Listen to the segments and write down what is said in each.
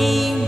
dream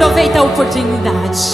Aproveita a oportunidade.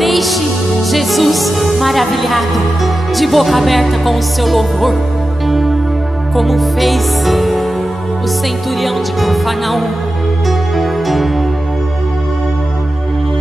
Deixe Jesus maravilhado, de boca aberta com o seu louvor, como fez o centurião de Cafarnaum,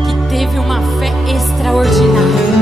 que teve uma fé extraordinária.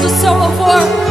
do seu for